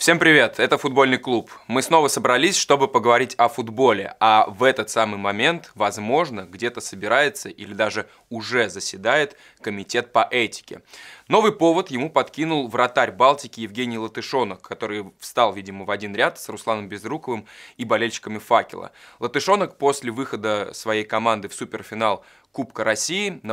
Всем привет, это футбольный клуб. Мы снова собрались, чтобы поговорить о футболе, а в этот самый момент, возможно, где-то собирается или даже уже заседает комитет по этике. Новый повод ему подкинул вратарь Балтики Евгений Латышонок, который встал, видимо, в один ряд с Русланом Безруковым и болельщиками «Факела». Латышонок после выхода своей команды в суперфинал Кубка России на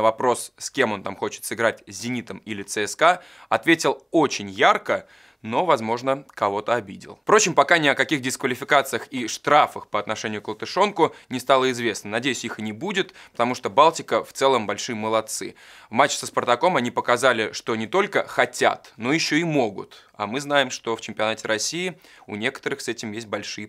вопрос, с кем он там хочет сыграть, с «Зенитом» или «ЦСКА», ответил очень ярко – но, возможно, кого-то обидел. Впрочем, пока ни о каких дисквалификациях и штрафах по отношению к Латышонку не стало известно. Надеюсь, их и не будет, потому что Балтика в целом большие молодцы. В матче со Спартаком они показали, что не только хотят, но еще и могут. А мы знаем, что в чемпионате России у некоторых с этим есть большие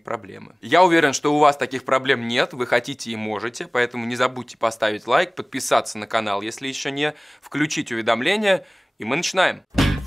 проблемы. Я уверен, что у вас таких проблем нет, вы хотите и можете, поэтому не забудьте поставить лайк, подписаться на канал, если еще не, включить уведомления, и мы начинаем.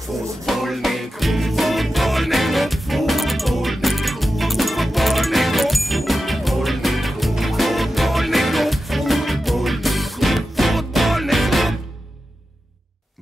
Футбольный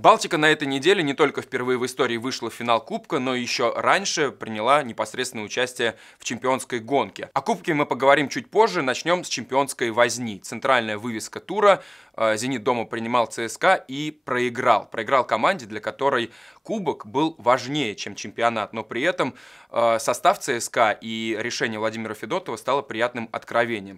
Балтика на этой неделе не только впервые в истории вышла в финал Кубка, но еще раньше приняла непосредственное участие в чемпионской гонке. О Кубке мы поговорим чуть позже, начнем с чемпионской возни. Центральная вывеска тура «Зенит» дома принимал ЦСКА и проиграл. Проиграл команде, для которой кубок был важнее, чем чемпионат, но при этом э, состав ЦСКА и решение Владимира Федотова стало приятным откровением,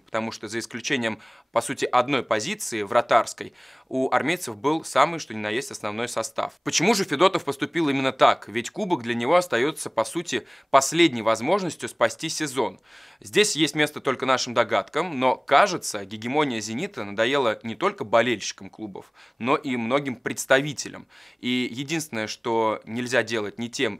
потому что за исключением, по сути, одной позиции, вратарской, у армейцев был самый, что ни на есть, основной состав. Почему же Федотов поступил именно так? Ведь кубок для него остается, по сути, последней возможностью спасти сезон. Здесь есть место только нашим догадкам, но, кажется, гегемония «Зенита» надоела не только болельщикам клубов, но и многим представителям. И единственное, что нельзя делать ни тем,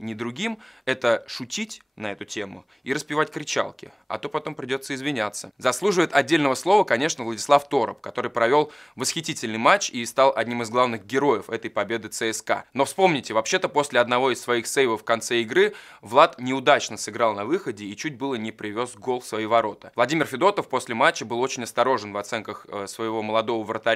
ни другим, это шутить на эту тему и распевать кричалки, а то потом придется извиняться. Заслуживает отдельного слова, конечно, Владислав Тороп, который провел восхитительный матч и стал одним из главных героев этой победы ЦСКА. Но вспомните, вообще-то после одного из своих сейвов в конце игры Влад неудачно сыграл на выходе и чуть было не привез гол в свои ворота. Владимир Федотов после матча был очень осторожен в оценках э, своего молодого вратаря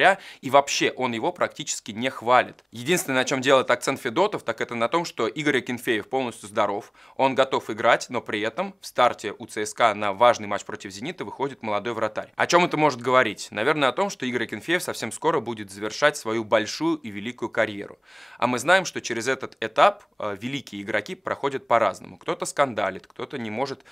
и вообще он его практически не хвалит. Единственное, на чем делает акцент Федотов, так это на том, что Игорь Акинфеев полностью здоров, он готов играть, но при этом в старте у ЦСКА на важный матч против «Зенита» выходит молодой вратарь. О чем это может говорить? Наверное, о том, что Игорь Акинфеев совсем скоро будет завершать свою большую и великую карьеру. А мы знаем, что через этот этап э, великие игроки проходят по-разному. Кто-то скандалит, кто-то не может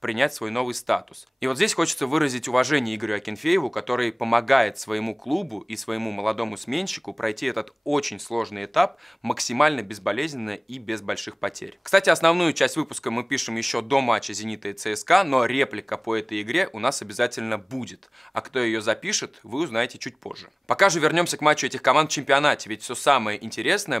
принять свой новый статус. И вот здесь хочется выразить уважение Игорю Акинфееву, который помогает своему клубу и своему молодому сменщику пройти этот очень сложный этап максимально безболезненно и без больших потерь. Кстати, основную часть выпуска мы пишем еще до матча «Зенита» и ЦСКА, но реплика по этой игре у нас обязательно будет. А кто ее запишет, вы узнаете чуть позже. Пока же вернемся к матчу этих команд в чемпионате, ведь все самое интересное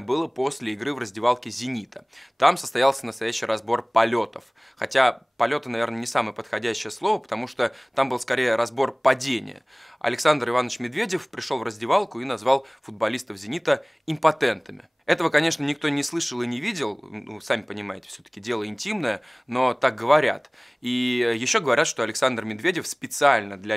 было после игры в раздевалке «Зенита». Там состоялся настоящий разбор полетов. Хотя полеты, наверное, не самое подходящее слово, потому что там был скорее разбор падения. Александр Иванович Медведев пришел в раздевалку и назвал футболистов «Зенита» импотентами. Этого, конечно, никто не слышал и не видел, ну, сами понимаете, все-таки дело интимное, но так говорят. И еще говорят, что Александр Медведев специально для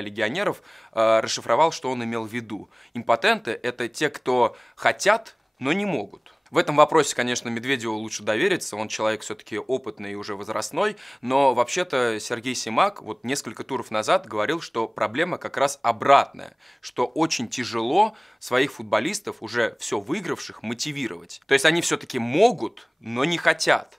легионеров э, расшифровал, что он имел в виду. Импотенты – это те, кто хотят, но не могут. В этом вопросе, конечно, Медведеву лучше довериться, он человек все-таки опытный и уже возрастной, но вообще-то Сергей Симак вот несколько туров назад говорил, что проблема как раз обратная, что очень тяжело своих футболистов, уже все выигравших, мотивировать. То есть они все-таки могут, но не хотят.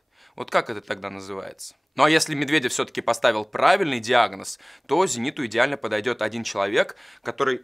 Вот как это тогда называется? Ну а если Медведев все-таки поставил правильный диагноз, то «Зениту» идеально подойдет один человек, который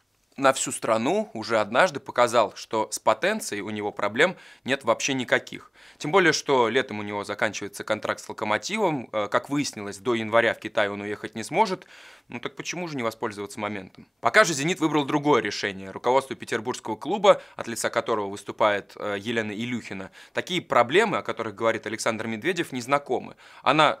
на всю страну уже однажды показал, что с потенцией у него проблем нет вообще никаких. Тем более, что летом у него заканчивается контракт с «Локомотивом». Э, как выяснилось, до января в Китай он уехать не сможет. Ну так почему же не воспользоваться моментом? Пока же «Зенит» выбрал другое решение. Руководство петербургского клуба, от лица которого выступает э, Елена Илюхина, такие проблемы, о которых говорит Александр Медведев, не знакомы. Она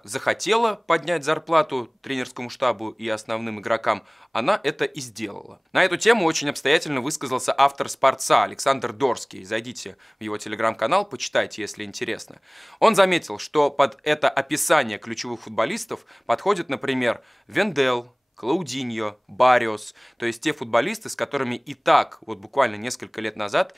захотела поднять зарплату тренерскому штабу и основным игрокам, она это и сделала. На эту тему очень обстоятельно высказался автор «Спорца» Александр Дорский. Зайдите в его телеграм-канал, почитайте, если интересно. Он заметил, что под это описание ключевых футболистов подходит, например, Вендел, Клаудиньо, Бариос, то есть те футболисты, с которыми и так, вот буквально несколько лет назад,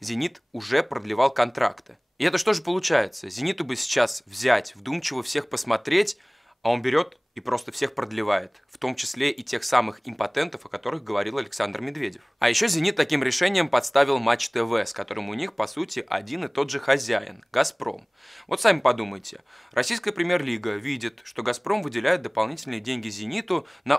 «Зенит» уже продлевал контракты. И это что же получается? «Зениту» бы сейчас взять, вдумчиво всех посмотреть, а он берет и просто всех продлевает, в том числе и тех самых импотентов, о которых говорил Александр Медведев. А еще «Зенит» таким решением подставил Матч ТВ, с которым у них, по сути, один и тот же хозяин – «Газпром». Вот сами подумайте. Российская премьер-лига видит, что «Газпром» выделяет дополнительные деньги «Зениту» на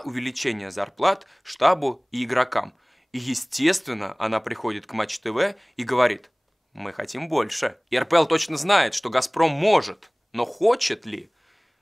увеличение зарплат штабу и игрокам. И, естественно, она приходит к Матч ТВ и говорит – мы хотим больше. И РПЛ точно знает, что «Газпром» может, но хочет ли –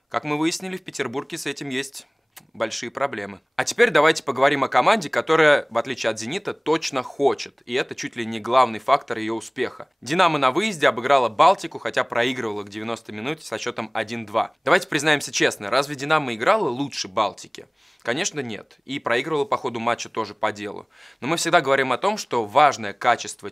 как мы выяснили, в Петербурге с этим есть большие проблемы. А теперь давайте поговорим о команде, которая, в отличие от «Зенита», точно хочет. И это чуть ли не главный фактор ее успеха. «Динамо» на выезде обыграла «Балтику», хотя проигрывала к 90 минуте со счетом 1-2. Давайте признаемся честно, разве «Динамо» играла лучше «Балтики»? Конечно, нет. И проигрывала по ходу матча тоже по делу. Но мы всегда говорим о том, что важное качество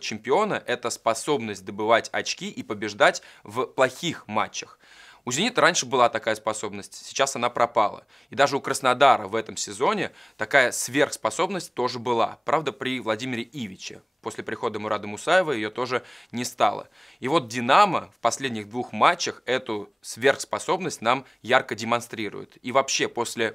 чемпиона – это способность добывать очки и побеждать в плохих матчах. У «Зенита» раньше была такая способность, сейчас она пропала. И даже у Краснодара в этом сезоне такая сверхспособность тоже была. Правда, при Владимире Ивиче. После прихода Мурада Мусаева ее тоже не стало. И вот «Динамо» в последних двух матчах эту сверхспособность нам ярко демонстрирует. И вообще после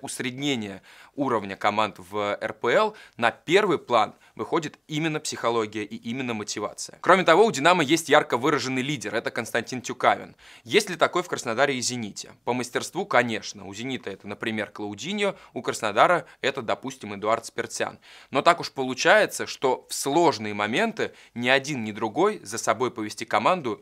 усреднения уровня команд в РПЛ на первый план выходит именно психология и именно мотивация. Кроме того, у «Динамо» есть ярко выраженный лидер, это Константин Тюкавин. Есть ли такой в Краснодаре и «Зените»? По мастерству, конечно. У «Зенита» это, например, Клаудиньо, у Краснодара это, допустим, Эдуард Спиртян. Но так уж получается, что в сложные моменты ни один, ни другой за собой повести команду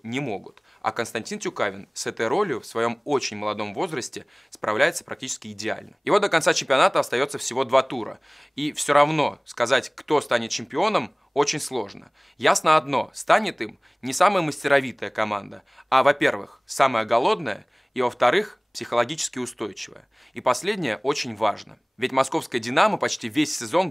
не могут. А Константин Тюкавин с этой ролью в своем очень молодом возрасте справляется практически идеально. И вот до конца чемпионата остается всего два тура. И все равно сказать, кто станет чемпионом, очень сложно. Ясно одно, станет им не самая мастеровитая команда, а, во-первых, самая голодная, и, во-вторых, психологически устойчивая. И последнее очень важно – ведь московская «Динамо» почти весь сезон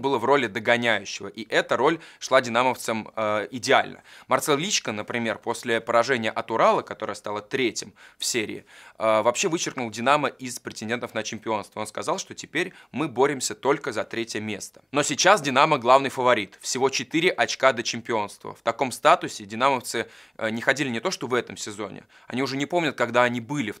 было в роли догоняющего, и эта роль шла динамовцам э, идеально. Марцел Личко, например, после поражения от Урала, которое стало третьим в серии, э, вообще вычеркнул «Динамо» из претендентов на чемпионство. Он сказал, что теперь мы боремся только за третье место. Но сейчас «Динамо» главный фаворит. Всего 4 очка до чемпионства. В таком статусе динамовцы э, не ходили не то что в этом сезоне, они уже не помнят, когда они были в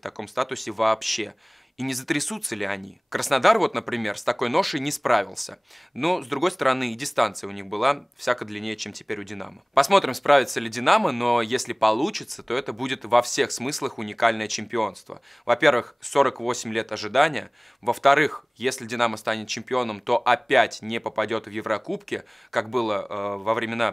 таком статусе вообще и не затрясутся ли они. Краснодар вот, например, с такой ношей не справился. Но, с другой стороны, и дистанция у них была всяко длиннее, чем теперь у «Динамо». Посмотрим, справится ли «Динамо», но если получится, то это будет во всех смыслах уникальное чемпионство. Во-первых, 48 лет ожидания. Во-вторых, если «Динамо» станет чемпионом, то опять не попадет в Еврокубки, как было э, во времена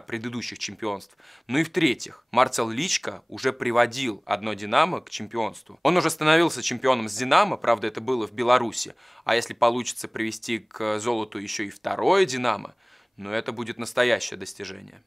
предыдущих чемпионств. Ну и в-третьих, Марцел Личко уже приводил одно «Динамо» к чемпионству. Он уже становился чемпионом с «Динамо», правда, это было в Беларуси. А если получится привести к золоту еще и второе «Динамо», ну это будет настоящее достижение.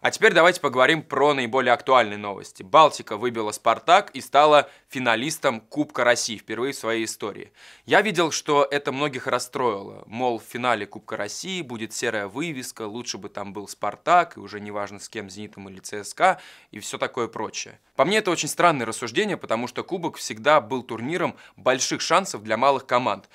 А теперь давайте поговорим про наиболее актуальные новости. Балтика выбила «Спартак» и стала финалистом Кубка России впервые в своей истории. Я видел, что это многих расстроило. Мол, в финале Кубка России будет серая вывеска, лучше бы там был «Спартак», и уже неважно с кем, «Зенитом» или «ЦСКА», и все такое прочее. По мне это очень странное рассуждение, потому что Кубок всегда был турниром больших шансов для малых команд.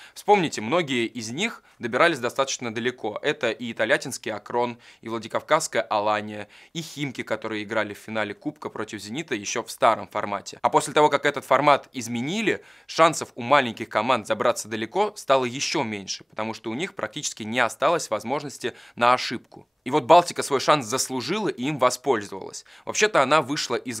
Вспомните, многие из них добирались достаточно далеко. Это и Италятинский Акрон, и Владикавказская Алания, и Химки, которые играли в финале Кубка против Зенита еще в старом формате. А после того, как этот формат изменили, шансов у маленьких команд забраться далеко стало еще меньше, потому что у них практически не осталось возможности на ошибку. И вот Балтика свой шанс заслужила и им воспользовалась. Вообще-то она вышла из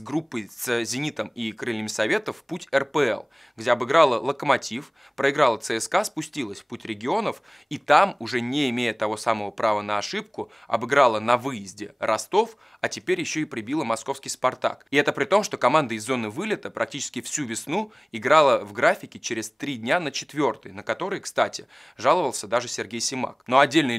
группы с «Зенитом» и «Крыльями Советов» в путь РПЛ, где обыграла «Локомотив», проиграла ЦСКА, спустилась в путь регионов, и там, уже не имея того самого права на ошибку, обыграла на выезде Ростов, а теперь еще и прибила московский «Спартак». И это при том, что команда из зоны вылета практически всю весну играла в графике через три дня на четвертый, на который, кстати, жаловался даже Сергей Симак. Но отдельные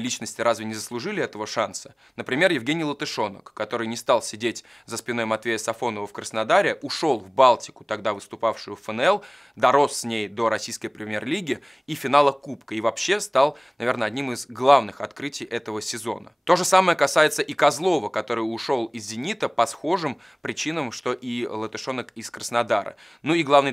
личности разве не заслужили этого шанса? Нюансы. Например, Евгений Латышонок, который не стал сидеть за спиной Матвея Сафонова в Краснодаре, ушел в Балтику, тогда выступавшую в ФНЛ, дорос с ней до российской премьер-лиги и финала Кубка, и вообще стал, наверное, одним из главных открытий этого сезона. То же самое касается и Козлова, который ушел из «Зенита» по схожим причинам, что и Латышонок из Краснодара. Ну и главный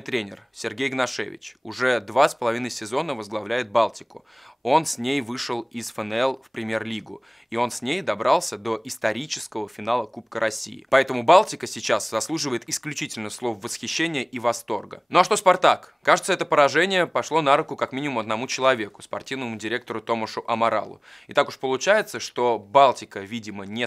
тренер Сергей Гнашевич. Уже два с половиной сезона возглавляет Балтику. Он с ней вышел из ФНЛ в премьер-лигу, и он с ней добрался до исторического финала Кубка России. Поэтому Балтика сейчас заслуживает исключительно слов восхищения и восторга. Ну а что Спартак? Кажется, это поражение пошло на руку как минимум одному человеку, спортивному директору Томашу Амаралу. И так уж получается, что Балтика, видимо, не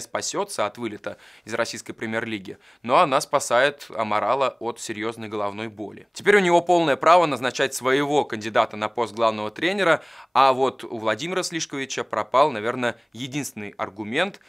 спасется от вылета из российской премьер-лиги, но она спасает Амарала от серьезной головной боли. Теперь у него полное право назначать своего кандидата на пост главного тренера, а вот у Владимира Слишковича пропал, наверное, единственный аргумент,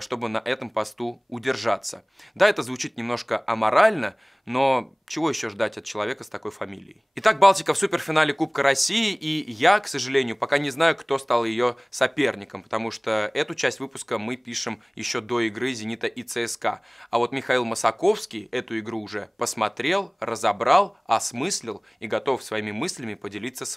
чтобы на этом посту удержаться. Да, это звучит немножко аморально, но чего еще ждать от человека с такой фамилией? Итак, Балтика в суперфинале Кубка России, и я, к сожалению, пока не знаю, кто стал ее соперником, потому что эту часть выпуска мы пишем еще до игры «Зенита» и ЦСКА. А вот Михаил Масаковский эту игру уже посмотрел, разобрал, осмыслил и готов своими мыслями поделиться с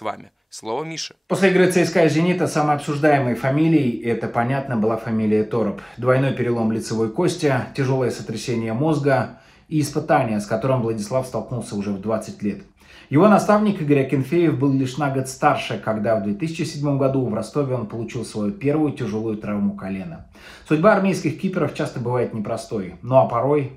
вами. Слово Мише. После игры ЦСКА и «Зенита» самой обсуждаемой фамилией, это понятно, была фамилия Тороп. Двойной перелом лицевой кости, тяжелое сотрясение мозга – и испытания, с которым Владислав столкнулся уже в 20 лет. Его наставник Игорь Акинфеев был лишь на год старше, когда в 2007 году в Ростове он получил свою первую тяжелую травму колена. Судьба армейских киперов часто бывает непростой, ну а порой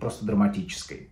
просто драматической.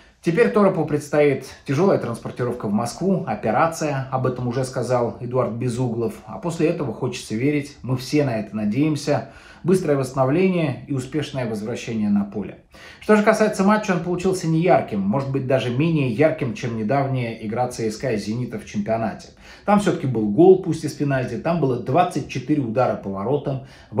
Теперь Торопу предстоит тяжелая транспортировка в Москву, операция, об этом уже сказал Эдуард Безуглов. А после этого хочется верить, мы все на это надеемся, быстрое восстановление и успешное возвращение на поле. Что же касается матча, он получился неярким, может быть даже менее ярким, чем недавняя игра ЦСКА и Зенита в чемпионате. Там все-таки был гол, пусть из пенальти, там было 24 удара по воротам. В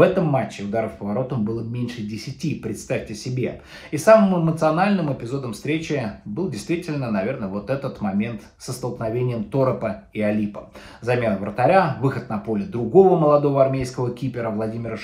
этом матче ударов по воротам было меньше 10, представьте себе. И самым эмоциональным эпизодом встречи был действительно, наверное, вот этот момент со столкновением Торопа и Алипа. Замена вратаря, выход на поле другого молодого армейского кипера Владимира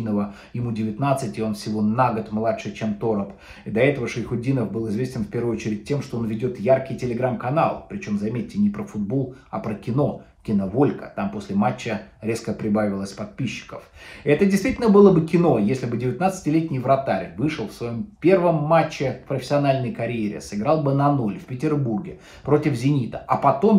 Шейхудинова. Ему 19, и он всего на год младше, чем Тороп. И до этого Шейхудинов был известен в первую очередь тем, что он ведет яркий телеграм-канал. Причем, заметьте, не про футбол, а про кино. Киноволька. Там после матча резко прибавилось подписчиков. Это действительно было бы кино, если бы 19-летний вратарь вышел в своем первом матче в профессиональной карьере, сыграл бы на ноль в Петербурге против «Зенита», а потом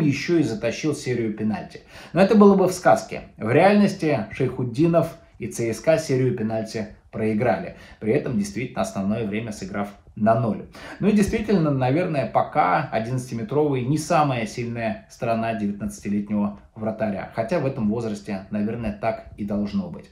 еще и затащил серию пенальти. Но это было бы в сказке. В реальности Шейхуддинов и ЦСКА серию пенальти проиграли. При этом действительно основное время сыграв на ноль. Ну и действительно, наверное, пока 11-метровый не самая сильная сторона 19-летнего вратаря. Хотя в этом возрасте, наверное, так и должно быть.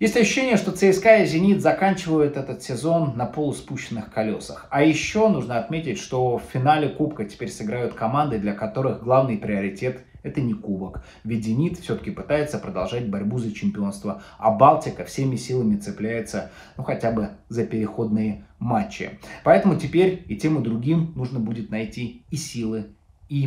Есть ощущение, что ЦСКА и «Зенит» заканчивают этот сезон на полуспущенных колесах. А еще нужно отметить, что в финале Кубка теперь сыграют команды, для которых главный приоритет – это не кубок. Ведь «Зенит» все-таки пытается продолжать борьбу за чемпионство, а «Балтика» всеми силами цепляется, ну, хотя бы за переходные матчи. Поэтому теперь и тем, и другим нужно будет найти и силы, и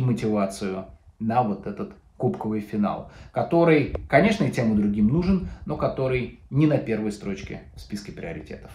мотивацию на вот этот кубковый финал, который, конечно, и тем и другим нужен, но который не на первой строчке в списке приоритетов.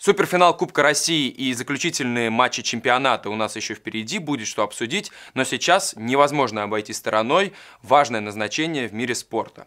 Суперфинал Кубка России и заключительные матчи чемпионата у нас еще впереди, будет что обсудить, но сейчас невозможно обойти стороной важное назначение в мире спорта.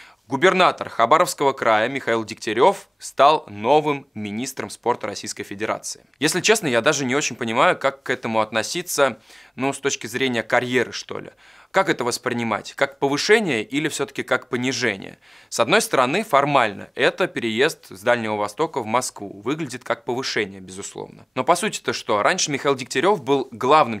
Губернатор Хабаровского края Михаил Дегтярев стал новым министром спорта Российской Федерации. Если честно, я даже не очень понимаю, как к этому относиться, ну, с точки зрения карьеры, что ли. Как это воспринимать? Как повышение или все-таки как понижение? С одной стороны, формально, это переезд с Дальнего Востока в Москву. Выглядит как повышение, безусловно. Но по сути-то что? Раньше Михаил Дегтярев был главным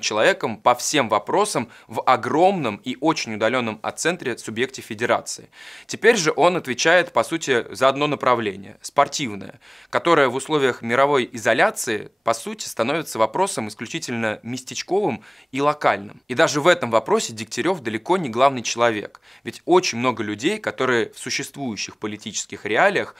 человеком по всем вопросам в огромном и очень удаленном от центре субъекте федерации. Теперь же он отвечает, по сути, за одно направление – спортивное, которое в условиях мировой изоляции, по сути, становится вопросом исключительно местечковым и локальным. И даже в этом вопросе Дегтярев Дегтярев далеко не главный человек. Ведь очень много людей, которые в существующих политических реалиях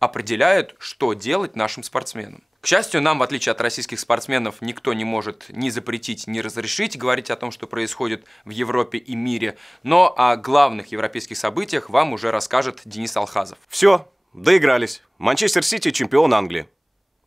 определяют, что делать нашим спортсменам. К счастью, нам, в отличие от российских спортсменов, никто не может ни запретить, ни разрешить говорить о том, что происходит в Европе и мире. Но о главных европейских событиях вам уже расскажет Денис Алхазов. Все, доигрались. Манчестер Сити чемпион Англии.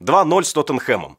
2-0 с Тоттенхэмом.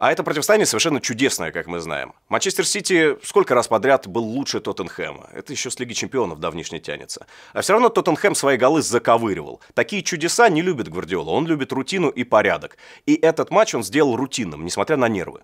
А это противостояние совершенно чудесное, как мы знаем. Манчестер Сити сколько раз подряд был лучше Тоттенхэма. Это еще с Лиги Чемпионов давнишний тянется. А все равно Тоттенхэм свои голы заковыривал. Такие чудеса не любит Гвардиола. Он любит рутину и порядок. И этот матч он сделал рутинным, несмотря на нервы.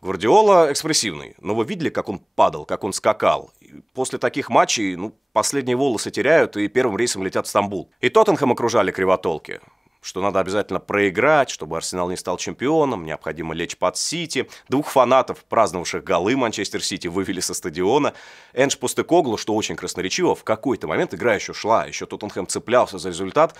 Гвардиола экспрессивный, но вы видели, как он падал, как он скакал. После таких матчей, ну, последние волосы теряют и первым рейсом летят в Стамбул. И Тоттенхэм окружали кривотолки что надо обязательно проиграть, чтобы Арсенал не стал чемпионом, необходимо лечь под Сити. Двух фанатов, праздновавших голы Манчестер Сити, вывели со стадиона. Эндж Пустекоглу, что очень красноречиво, в какой-то момент игра еще шла, еще Тоттенхэм цеплялся за результат,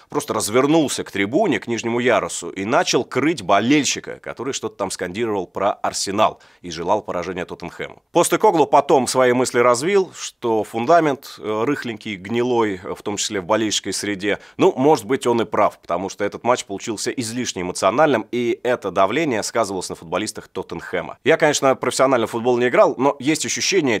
просто развернулся к трибуне, к нижнему ярусу и начал крыть болельщика, который что-то там скандировал про Арсенал и желал поражения Тоттенхэму. Постекоглу потом свои мысли развил, что фундамент э, рыхленький, гнилой, в том числе в болельщической среде, ну, может быть, он и прав, потому что что этот матч получился излишне эмоциональным, и это давление сказывалось на футболистах Тоттенхэма. Я, конечно, профессионально в футбол не играл, но есть ощущение,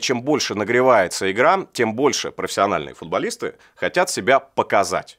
чем больше нагревается игра, тем больше профессиональные футболисты хотят себя показать.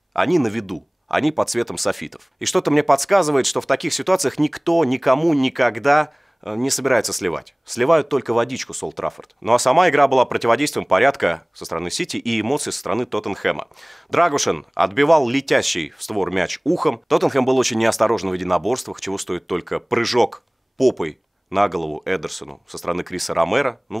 Они на виду они под цветом софитов. И что-то мне подсказывает, что в таких ситуациях никто никому никогда не собирается сливать. Сливают только водичку с Олд Траффорд. Ну а сама игра была противодействием порядка со стороны Сити и эмоций со стороны Тоттенхэма. Драгушин отбивал летящий в створ мяч ухом. Тоттенхэм был очень неосторожен в единоборствах, чего стоит только прыжок попой на голову Эдерсону со стороны Криса Ромера. Ну,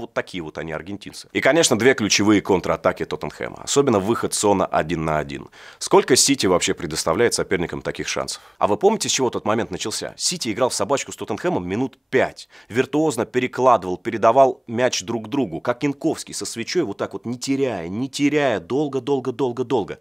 вот такие вот они, аргентинцы. И, конечно, две ключевые контратаки Тоттенхэма. Особенно выход Сона один на один. Сколько Сити вообще предоставляет соперникам таких шансов? А вы помните, с чего тот момент начался? Сити играл в собачку с Тоттенхэмом минут пять. Виртуозно перекладывал, передавал мяч друг другу. Как Инковский со свечой, вот так вот не теряя, не теряя, долго-долго-долго-долго.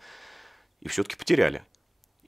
И все-таки потеряли.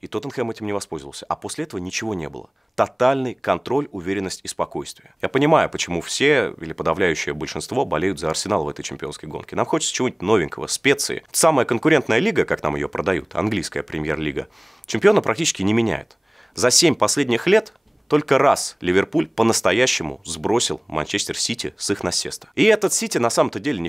И Тоттенхэм этим не воспользовался. А после этого ничего не было. Тотальный контроль, уверенность и спокойствие. Я понимаю, почему все или подавляющее большинство болеют за Арсенал в этой чемпионской гонке. Нам хочется чего-нибудь новенького, специи. Самая конкурентная лига, как нам ее продают, английская премьер-лига, чемпиона практически не меняет. За семь последних лет только раз Ливерпуль по-настоящему сбросил Манчестер Сити с их насеста. И этот Сити на самом-то деле не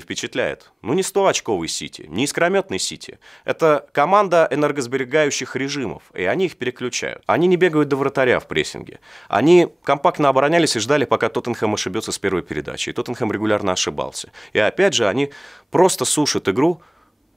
впечатляет. Ну не 100-очковый Сити, не искрометный Сити. Это команда энергосберегающих режимов, и они их переключают. Они не бегают до вратаря в прессинге. Они компактно оборонялись и ждали, пока Тоттенхэм ошибется с первой передачи. И Тоттенхэм регулярно ошибался. И опять же, они просто сушат игру,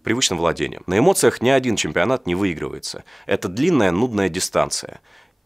привычным владением. На эмоциях ни один чемпионат не выигрывается. Это длинная, нудная дистанция.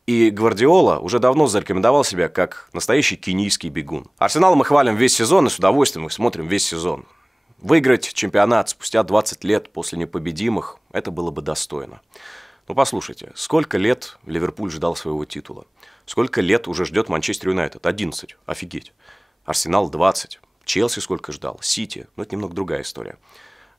И Гвардиола уже давно зарекомендовал себя как настоящий кенийский бегун. Арсенал мы хвалим весь сезон и с удовольствием их смотрим весь сезон. Выиграть чемпионат спустя 20 лет после непобедимых – это было бы достойно. Ну, послушайте, сколько лет Ливерпуль ждал своего титула? Сколько лет уже ждет Манчестер Юнайтед? 11. Офигеть. Арсенал 20. Челси сколько ждал? Сити. Ну, это немного другая история.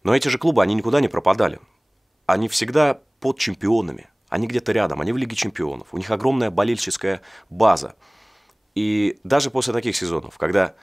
Но эти же клубы, они никуда не пропадали. Они всегда под чемпионами. Они где-то рядом, они в Лиге чемпионов. У них огромная болельческая база. И даже после таких сезонов, когда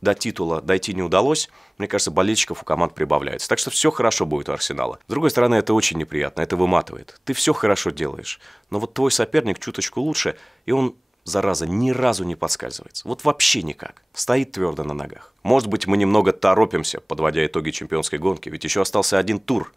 до титула дойти не удалось, мне кажется, болельщиков у команд прибавляется. Так что все хорошо будет у Арсенала. С другой стороны, это очень неприятно, это выматывает. Ты все хорошо делаешь, но вот твой соперник чуточку лучше, и он, зараза, ни разу не подскальзывается. Вот вообще никак. Стоит твердо на ногах. Может быть, мы немного торопимся, подводя итоги чемпионской гонки, ведь еще остался один тур.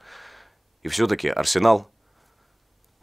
И все-таки Арсенал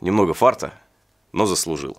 Немного фарта, но заслужил.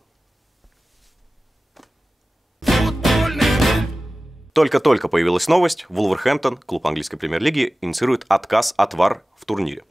Только-только появилась новость. Вулверхэмптон, клуб английской премьер-лиги, инициирует отказ от ВАР в турнире.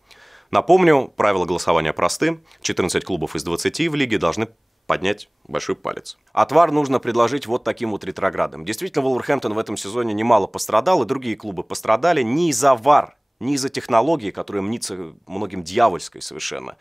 Напомню, правила голосования просты. 14 клубов из 20 в лиге должны поднять большой палец. Отвар нужно предложить вот таким вот ретроградом. Действительно, Вулверхэмптон в этом сезоне немало пострадал, и другие клубы пострадали не из-за ВАР, не из-за технологии, которая мнится многим дьявольской совершенно,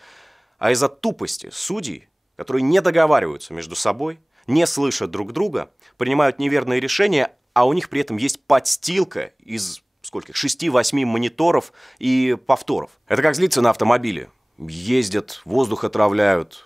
а из-за тупости судей, которые не договариваются между собой, не слышат друг друга, принимают неверные решения, а у них при этом есть подстилка из скольких? Шести-восьми мониторов и повторов. Это как злиться на автомобиле. Ездят, воздух отравляют,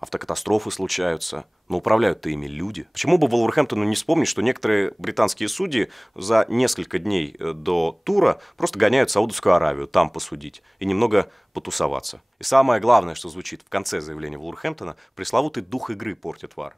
автокатастрофы случаются. Но управляют-то ими люди. Почему бы Волверхэмптону не вспомнить, что некоторые британские судьи за несколько дней э, до тура просто гоняют в Саудовскую Аравию, там посудить и немного потусоваться. И самое главное, что звучит в конце заявления Волверхэмптона, пресловутый дух игры портит вар.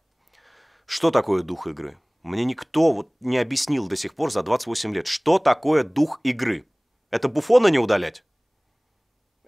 Что такое дух игры? Мне никто вот не объяснил до сих пор за 28 лет, что такое дух игры. Это буфона не удалять?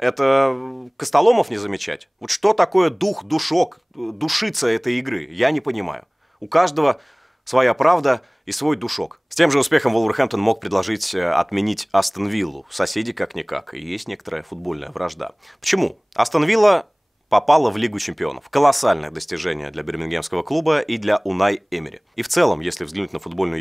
Это Костоломов не замечать? Вот что такое дух, душок, душица этой игры? Я не понимаю. У каждого своя правда и свой душок. С тем же успехом Волверхэмптон мог предложить э, отменить Астон Виллу. Соседи как-никак, и есть некоторая футбольная вражда. Почему? Астон Вилла попала в Лигу чемпионов. Колоссальное достижение для бирмингемского клуба и для Унай Эмери. И в целом, если взглянуть на футбольную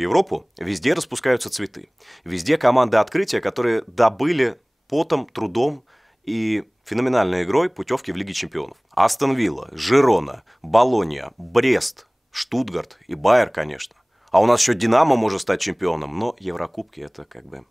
Европу, везде распускаются цветы. Везде команды открытия, которые добыли потом, трудом и феноменальной игрой путевки в Лиге чемпионов. Астон Вилла, Жирона, Болония, Брест, Штутгарт и Байер, конечно. А у нас еще Динамо может стать чемпионом, но Еврокубки это как бы,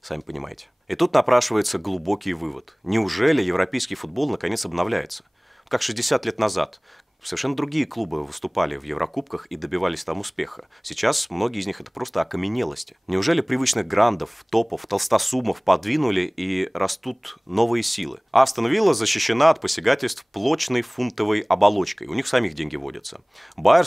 сами понимаете. И тут напрашивается глубокий вывод. Неужели европейский футбол наконец обновляется? Как 60 лет назад. Совершенно другие клубы выступали в Еврокубках и добивались там успеха. Сейчас многие из них это просто окаменелости. Неужели привычных грандов, топов, толстосумов подвинули и растут новые силы? Астон Вилла защищена от посягательств прочной фунтовой оболочкой. У них самих деньги водятся. Байер,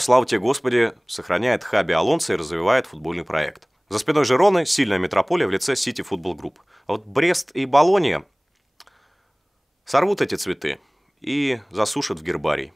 слава тебе Господи, сохраняет Хаби Алонсо и развивает футбольный проект. За спиной Жероны сильная метрополия в лице City Football Group. А вот Брест и Болония сорвут эти цветы и засушат в гербарий.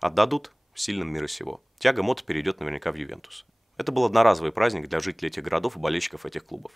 Отдадут сильным мира сего. Тяга Мота перейдет наверняка в Ювентус. Это был одноразовый праздник для жителей этих городов и болельщиков этих клубов.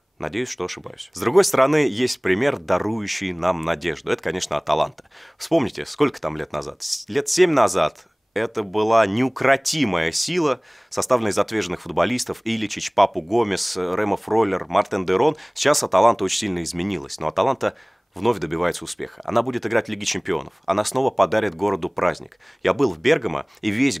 Надеюсь, что ошибаюсь. С другой стороны, есть пример, дарующий нам надежду. Это, конечно, Аталанта. Вспомните, сколько там лет назад? Лет семь назад это была неукротимая сила, составленная из отверженных футболистов Иличич, Папу Гомес, Ремо Фроллер, Мартен Дерон. Сейчас Аталанта очень сильно изменилась, но Аталанта вновь добивается успеха. Она будет играть в Лиге Чемпионов. Она снова подарит городу праздник. Я был в Бергамо, и весь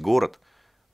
город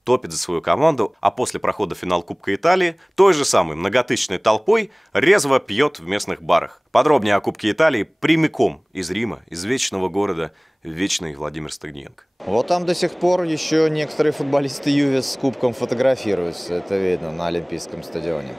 топит за свою команду, а после прохода финал Кубка Италии той же самой многотысячной толпой резво пьет в местных барах. Подробнее о Кубке Италии прямиком из Рима, из вечного города вечный Владимир Стагниенко. Вот там до сих пор еще некоторые футболисты Юве с кубком фотографируются. Это видно на Олимпийском стадионе.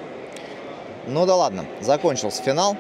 Ну да ладно, закончился финал.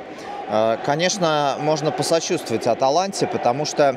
Э, конечно, можно посочувствовать Аталанте, потому что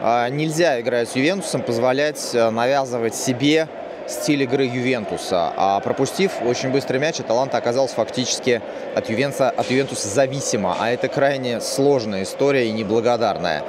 э, нельзя, играя с Ювентусом, позволять э, навязывать себе стиль игры Ювентуса. А пропустив очень быстрый мяч, Аталанта оказалась фактически от Ювентуса, от Ювентуса зависима. А это крайне сложная история и неблагодарная.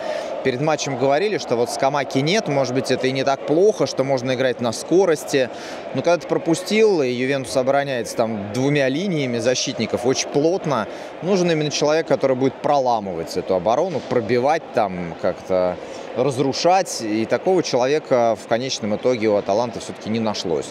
Перед матчем говорили, что вот Скамаки нет, может быть, это и не так плохо, что можно играть на скорости. Но когда ты пропустил, и Ювентус обороняется там двумя линиями защитников очень плотно, нужен именно человек, который будет проламывать эту оборону, пробивать там как-то разрушать. И такого человека в конечном итоге у Аталанта все-таки не нашлось.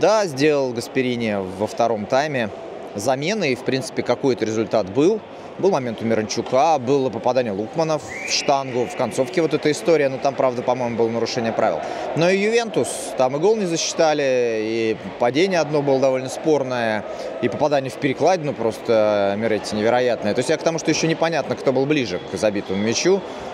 Да, сделал Гасперини во втором тайме замены, и, в принципе, какой-то результат был. Был момент у Миранчука, было попадание Лукмана в штангу, в концовке вот эта история, но там, правда, по-моему, было нарушение правил. Но и Ювентус, там и гол не засчитали, и падение одно было довольно спорное, и попадание в перекладину просто Миретти невероятное. То есть я к тому, что еще непонятно, кто был ближе к забитому мячу.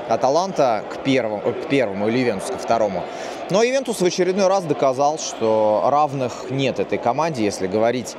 Аталанта к первому, к первому или Ювентус ко второму. Но Ювентус в очередной раз доказал, что равных нет этой команде, если говорить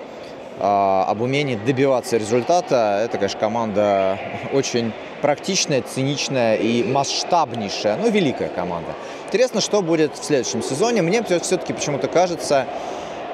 об умении добиваться результата. Это, конечно, команда очень практичная, циничная и масштабнейшая, ну, великая команда. Интересно, что будет в следующем сезоне. Мне все-таки почему-то кажется,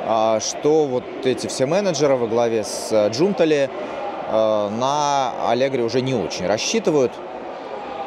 а, что вот эти все менеджеры во главе с Джунтали а, на Аллегри уже не очень рассчитывают.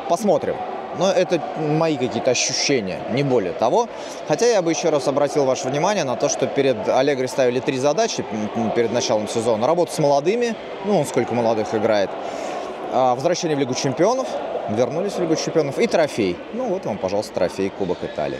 Посмотрим. Но это мои какие-то ощущения, не более того. Хотя я бы еще раз обратил ваше внимание на то, что перед Аллегри ставили три задачи перед началом сезона. Работа с молодыми, ну он сколько молодых играет. А, возвращение в Лигу чемпионов, вернулись в Лигу чемпионов. И трофей. Ну вот вам, пожалуйста, трофей Кубок Италии.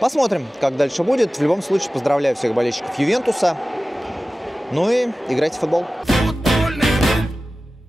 Посмотрим, как дальше будет. В любом случае, поздравляю всех болельщиков Ювентуса. Ну и играйте в футбол.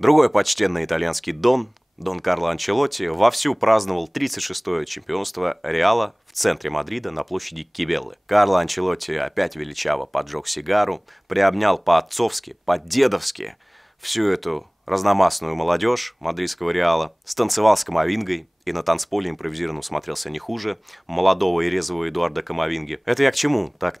Другой почтенный итальянский Дон Дон Карло Анчелотти вовсю праздновал 36-е чемпионство Реала в центре Мадрида на площади Кибеллы. Карло Анчелотти опять величаво поджег сигару, приобнял по-отцовски, по-дедовски всю эту разномастную молодежь мадридского Реала, станцевал с Камовингой и на танцполе импровизированном смотрелся не хуже молодого и резвого Эдуарда Камовинги. Это я к чему? Так,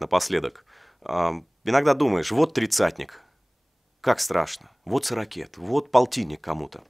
напоследок. А, иногда думаешь, вот тридцатник. Как страшно. Вот сорокет, вот полтинник кому-то.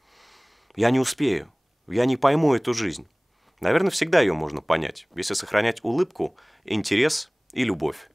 Я не успею, я не пойму эту жизнь. Наверное, всегда ее можно понять, если сохранять улыбку, интерес и любовь.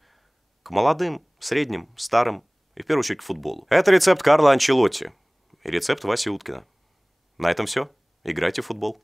К молодым, средним, старым и в первую очередь к футболу. Это рецепт Карла Анчелотти и рецепт Васи Уткина. На этом все. Играйте в футбол.